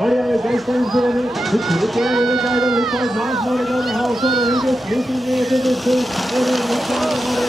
Ariane Geistens in it. It's again in the guy that requires nice money down the house. He gets sneaking there to the two. And then the corner of the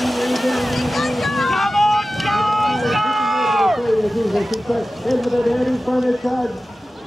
Come on, go! Into the daddy final card.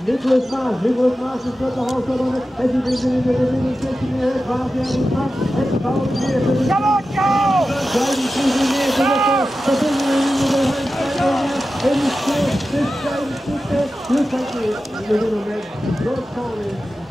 Nicholas Mars. Nicholas Mars has got the horse on it as he brings it into the and gets in there. Pass out in front. It's followed here to the Come on, go! Brady cruising there to the first. The finger into the hand. And he's still this side is there. Look at the little man. George Collins.